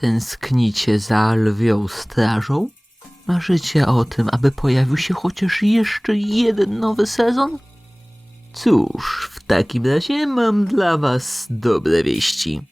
Tęsknicie za lwią strażą? Marzycie o tym, aby pojawił się chociaż jeszcze jeden nowy sezon? Cóż, w takim razie mam dla was dobre wieści.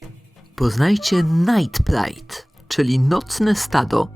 Poznajcie Night Pride, czyli Nocne Stado.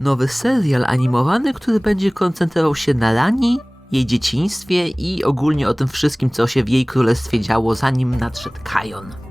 Nowy serial animowany, który będzie koncentrował się na Lani, jej dzieciństwie i ogólnie o tym wszystkim, co się w jej królestwie działo, zanim nadszedł Kajon.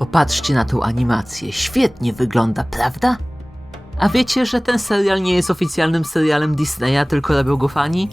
Popatrzcie na tą animację, świetnie wygląda, prawda? A wiecie, że ten serial nie jest oficjalnym serialem Disneya, tylko robią go fani?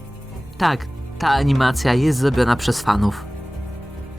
Tak, ta animacja jest zrobiona przez fanów.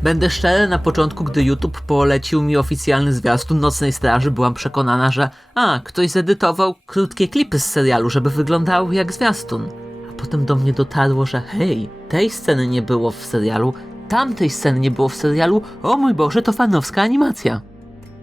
Będę szczery, na początku, gdy YouTube polecił mi oficjalny zwiastun Nocnej Straży, byłam przekonana, że a, ktoś zedytował krótkie klipy z serialu, żeby wyglądały jak zwiastun. A potem do mnie dotarło, że hej, tej sceny nie było w serialu, tamtej sceny nie było w serialu, o mój Boże, to fanowska animacja.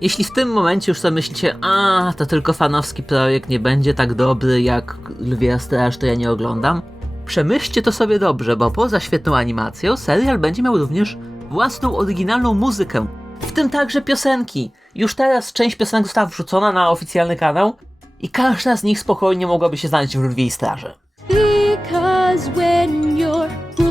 Jeśli w tym momencie już sobie myślicie, a to tylko fanowski projekt nie będzie tak dobry jak Lwia Straż, to ja nie oglądam, przemyślcie to sobie dobrze, bo poza świetną animacją, serial będzie miał również własną oryginalną muzykę, w tym także piosenki. Już teraz część piosenek została wrzucona na oficjalny kanał i każda z nich spokojnie mogłaby się znaleźć w Lwiej Straży. Because when you're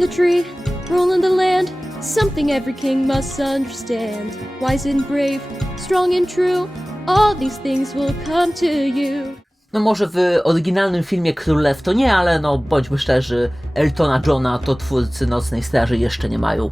the tree, the land, something every king must understand. Wise and brave, strong and true, all these things will come to you. No może w oryginalnym filmie Król Lew to nie, ale no bądźmy szczerzy, Eltona Johna to twórcy Nocnej Straży jeszcze nie mają.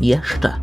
Jeszcze.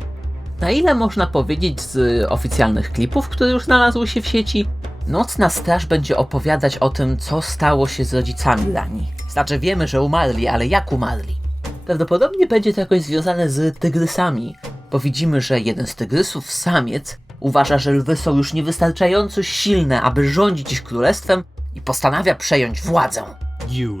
Na ile można powiedzieć z oficjalnych klipów, które już znalazły się w sieci, Nocna Straż będzie opowiadać o tym, co stało się z rodzicami Lani. Znaczy wiemy, że umarli, ale jak umarli? Prawdopodobnie będzie to jakoś związane z tygrysami, bo widzimy, że jeden z tygrysów, samiec, uważa, że lwy są już niewystarczająco silne, aby rządzić ich królestwem i postanawia przejąć władzę. You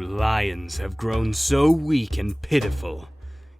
lions have grown so weak and pitiful.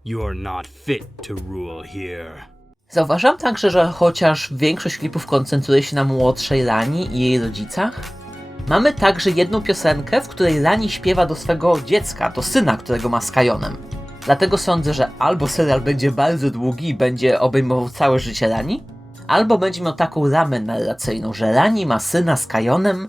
You are not fit to rule here. Zauważam także, że chociaż większość klipów koncentruje się na młodszej Lani i jej rodzicach, mamy także jedną piosenkę, w której Lani śpiewa do swego dziecka, do syna, którego ma z Kajonem. Dlatego sądzę, że albo serial będzie bardzo długi i będzie obejmował całe życie Lani, albo będzie miał taką ramę narracyjną, że Lani ma syna z Kajonem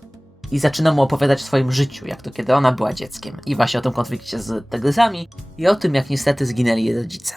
i zaczyna mu opowiadać o swoim życiu, jak to kiedy ona była dzieckiem. I właśnie o tym konflikcie z tygrysami i o tym, jak niestety zginęli jej rodzice.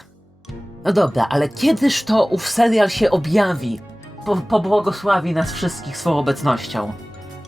No dobra, ale kiedyż to ów serial się objawi? Po, pobłogosławi nas wszystkich swoją obecnością.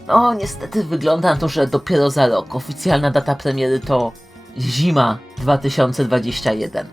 No, niestety wygląda na to, że dopiero za rok. Oficjalna data premiery to zima 2021.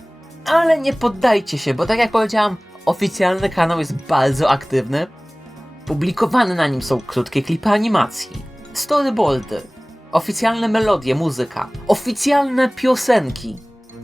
Ale nie poddajcie się, bo tak jak powiedziałam, oficjalny kanał jest bardzo aktywny. Publikowane na nim są krótkie klipy animacji, storyboardy, oficjalne melodie, muzyka, oficjalne piosenki.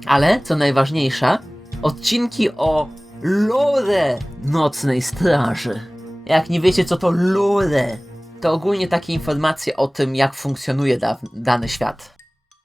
Ale, co najważniejsze, odcinki o lore Nocnej Straży. Jak nie wiecie, co to lore, to ogólnie takie informacje o tym, jak funkcjonuje da dany świat.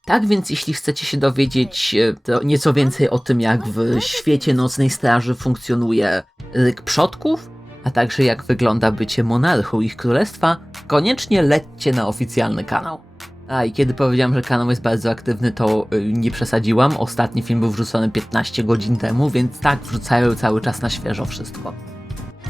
Tak więc, jeśli chcecie się dowiedzieć e, nieco więcej o tym, jak w świecie Nocnej Straży funkcjonuje ryk przodków, a także jak wygląda bycie monarchą ich królestwa, koniecznie lećcie na oficjalny kanał. A i kiedy powiedziałem, że kanał jest bardzo aktywny, to y, nie przesadziłam. Ostatni film był wrzucony 15 godzin temu, więc tak, wrzucają cały czas na świeżo wszystko.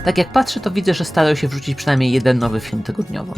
Tak jak patrzę, to widzę, że starają się wrzucić przynajmniej jeden nowy film tygodniowo.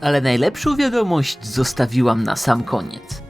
Ale najlepszą wiadomość zostawiłam na sam koniec.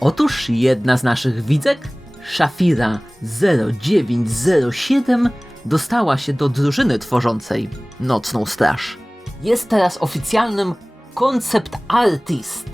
Otóż jedna z naszych widzek, Shafira 0907, dostała się do drużyny tworzącej Nocną Straż. Jest teraz oficjalnym koncept artist.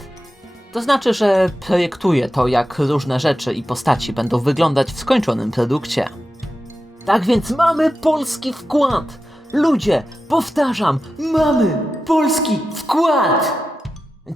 To znaczy, że projektuje to, jak różne rzeczy i postaci będą wyglądać w skończonym produkcie. Tak więc mamy polski wkład! Ludzie, powtarzam, mamy polski wkład!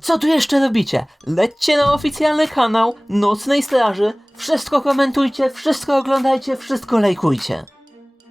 Co tu jeszcze robicie? Lećcie na oficjalny kanał Nocnej Straży, wszystko komentujcie, wszystko oglądajcie, wszystko lajkujcie.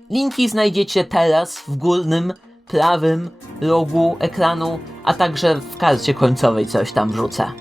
Linki znajdziecie teraz w górnym, prawym rogu ekranu, a także w karcie końcowej coś tam wrzucę.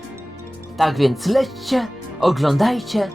Tak więc lećcie, oglądajcie,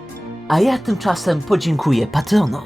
a ja tymczasem podziękuję patronom.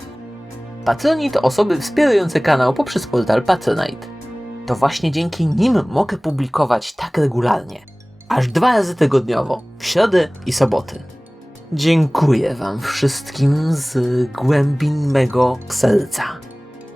Patroni to osoby wspierające kanał poprzez portal Patronite. To właśnie dzięki nim mogę publikować tak regularnie, aż dwa razy tygodniowo, w środę i soboty. Dziękuję Wam wszystkim z głębin mego serca.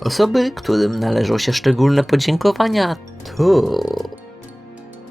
Osoby, którym należą się szczególne podziękowania, Tu.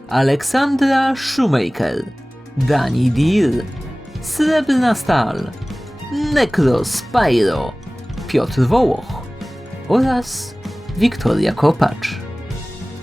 Aleksandra Shoemaker, Dani Deal, Srebrna Stal, Necro Spyro, Piotr Wołoch oraz Wiktoria Kopacz.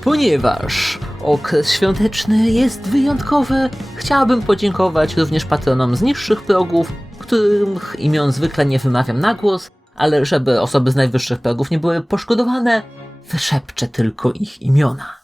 Ponieważ okres świąteczny jest wyjątkowy, chciałabym podziękować również patronom z niższych progów, których imion zwykle nie wymawiam na głos, ale żeby osoby z najwyższych progów nie były poszkodowane, wyszepczę tylko ich imiona.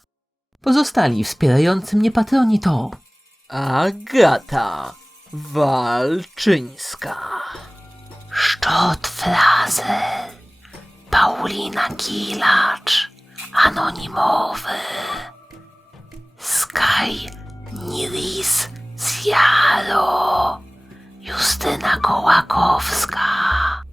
Pozostali wspierający mnie patroni to Agata Walczyńska, Szczot Frazer, Paulina Kilacz, Anonimowy,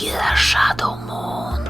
Kira Shadow Moon,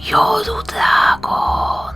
Joru Dragon,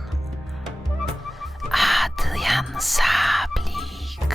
Adrian Sablik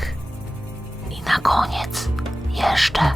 i na koniec jeszcze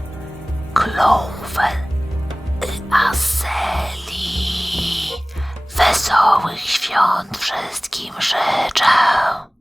Clover i Azeli. Wesołych świąt wszystkim życzę.